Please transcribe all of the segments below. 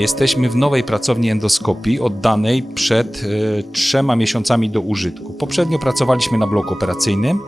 Jesteśmy w nowej pracowni endoskopii oddanej przed e, trzema miesiącami do użytku. Poprzednio pracowaliśmy na bloku operacyjnym.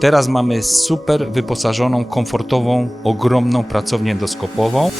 Teraz mamy super wyposażoną, komfortową, ogromną pracownię endoskopową.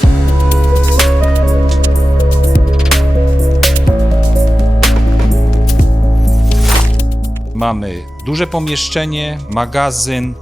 Mamy duże pomieszczenie, magazyn,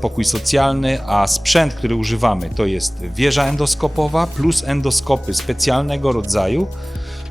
pokój socjalny, a sprzęt, który używamy, to jest wieża endoskopowa plus endoskopy specjalnego rodzaju.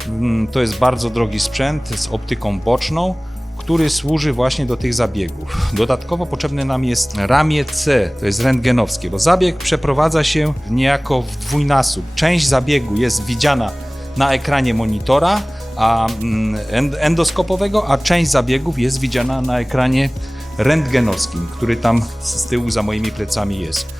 Mm, To jest bardzo drogi sprzęt z optyką boczną, który służy właśnie do tych zabiegów. Dodatkowo potrzebne nam jest ramię C, to jest rentgenowskie, bo zabieg przeprowadza się niejako w dwójnasób. Część zabiegu jest widziana na ekranie monitora a, mm, end- endoskopowego, a część zabiegów jest widziana na ekranie rentgenowskim, który tam z tyłu za moimi plecami jest.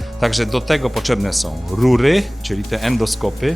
Także do tego potrzebne są rury, czyli te endoskopy,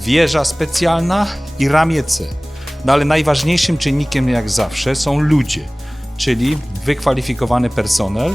wieża specjalna i ramię C. No ale najważniejszym czynnikiem jak zawsze są ludzie, czyli wykwalifikowany personel.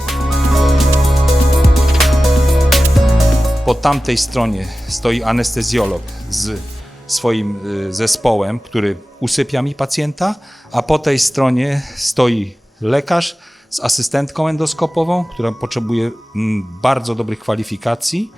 Po tamtej stronie stoi anestezjolog z swoim y, zespołem, który usypia mi pacjenta, a po tej stronie stoi lekarz z asystentką endoskopową, która potrzebuje mm, bardzo dobrych kwalifikacji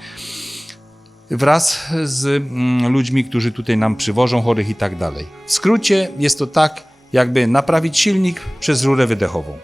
wraz z mm, ludźmi, którzy tutaj nam przywożą chorych i tak dalej. W skrócie jest to tak, jakby naprawić silnik przez rurę wydechową.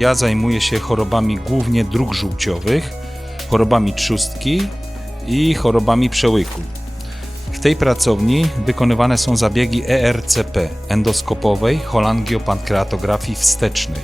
Ja zajmuję się chorobami głównie dróg żółciowych, chorobami trzustki i chorobami przełyku. W tej pracowni wykonywane są zabiegi ERCP, endoskopowej cholangiopankreatografii wstecznej.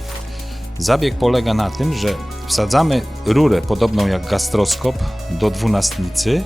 Zabieg polega na tym, że wsadzamy rurę podobną jak gastroskop do dwunastnicy,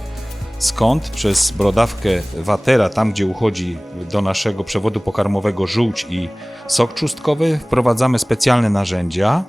skąd przez brodawkę watera, tam gdzie uchodzi do naszego przewodu pokarmowego żółć i sok trzustkowy, wprowadzamy specjalne narzędzia,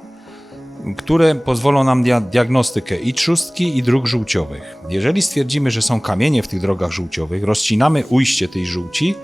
które pozwolą nam dia- diagnostykę i trzustki, i dróg żółciowych. Jeżeli stwierdzimy, że są kamienie w tych drogach żółciowych, rozcinamy ujście tej żółci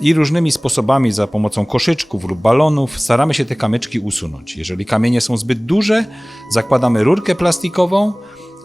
i różnymi sposobami za pomocą koszyczków lub balonów staramy się te kamyczki usunąć. Jeżeli kamienie są zbyt duże, zakładamy rurkę plastikową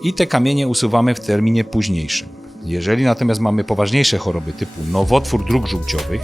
i te kamienie usuwamy w terminie późniejszym. Jeżeli natomiast mamy poważniejsze choroby typu nowotwór dróg żółciowych,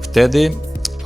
wtedy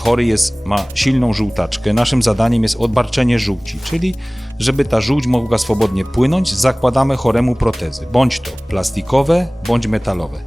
chory jest, ma silną żółtaczkę. Naszym zadaniem jest odbarczenie żółci, czyli żeby ta żółć mogła swobodnie płynąć, zakładamy choremu protezy, bądź to plastikowe, bądź metalowe.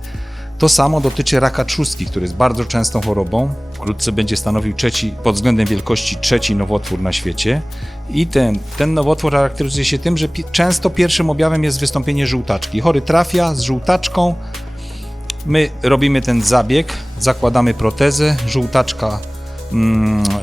To samo dotyczy raka trzustki, który jest bardzo częstą chorobą. Wkrótce będzie stanowił trzeci, pod względem wielkości trzeci nowotwór na świecie. I ten, ten nowotwór charakteryzuje się tym, że pi- często pierwszym objawem jest wystąpienie żółtaczki. Chory trafia z żółtaczką, My robimy ten zabieg, zakładamy protezę, żółtaczka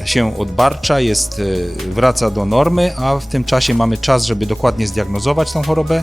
się odbarcza, jest, y, wraca do normy, a w tym czasie mamy czas, żeby dokładnie zdiagnozować tą chorobę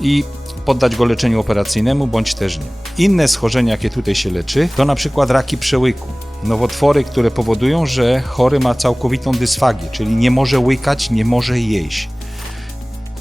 i poddać go leczeniu operacyjnemu, bądź też nie. Inne schorzenia, jakie tutaj się leczy, to na przykład raki przełyku. Nowotwory, które powodują, że chory ma całkowitą dysfagię, czyli nie może łykać, nie może jeść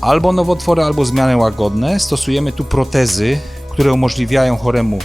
albo nowotwory, albo zmiany łagodne. Stosujemy tu protezy, które umożliwiają choremu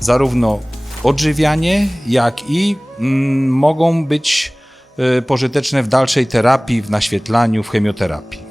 zarówno odżywianie, jak i mm, mogą być y, pożyteczne w dalszej terapii, w naświetlaniu, w chemioterapii.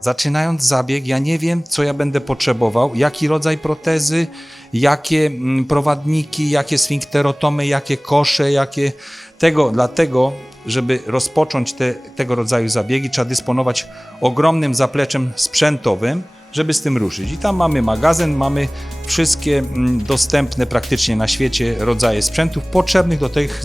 Zaczynając zabieg, ja nie wiem, co ja będę potrzebował, jaki rodzaj protezy, jakie mm, prowadniki, jakie sfinkterotomy, jakie kosze, jakie tego. Dlatego, żeby rozpocząć te, tego rodzaju zabiegi, trzeba dysponować ogromnym zapleczem sprzętowym, żeby z tym ruszyć. I tam mamy magazyn, mamy wszystkie mm, dostępne praktycznie na świecie rodzaje sprzętów potrzebnych do tych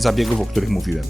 zabiegów, o których mówiłem.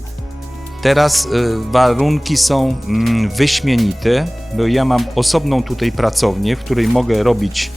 Teraz y, warunki są mm, wyśmienite, bo ja mam osobną tutaj pracownię, w której mogę robić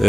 y,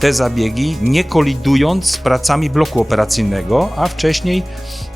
te zabiegi, nie kolidując z pracami bloku operacyjnego, a wcześniej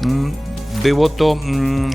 mm, było to,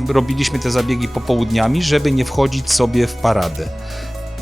robiliśmy te zabiegi popołudniami, żeby nie wchodzić sobie w paradę.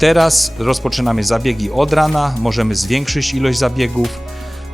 Teraz rozpoczynamy zabiegi od rana, możemy zwiększyć ilość zabiegów.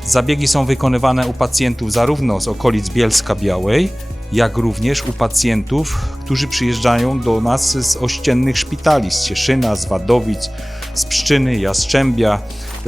Zabiegi są wykonywane u pacjentów zarówno z okolic Bielska Białej, jak również u pacjentów, którzy przyjeżdżają do nas z ościennych szpitali, z Cieszyna, z Wadowic, z Pszczyny, Jastrzębia.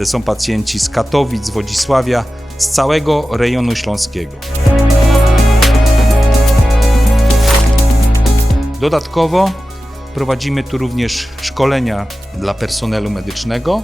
Są pacjenci z Katowic, z Wodzisławia, z całego rejonu śląskiego. Dodatkowo prowadzimy tu również szkolenia dla personelu medycznego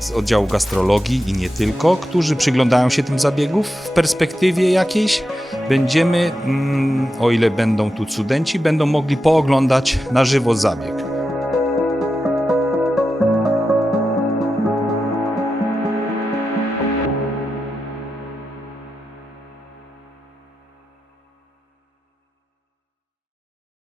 z oddziału gastrologii i nie tylko, którzy przyglądają się tym zabiegów. W perspektywie jakiejś będziemy, mm, o ile będą tu studenci, będą mogli pooglądać na żywo zabieg.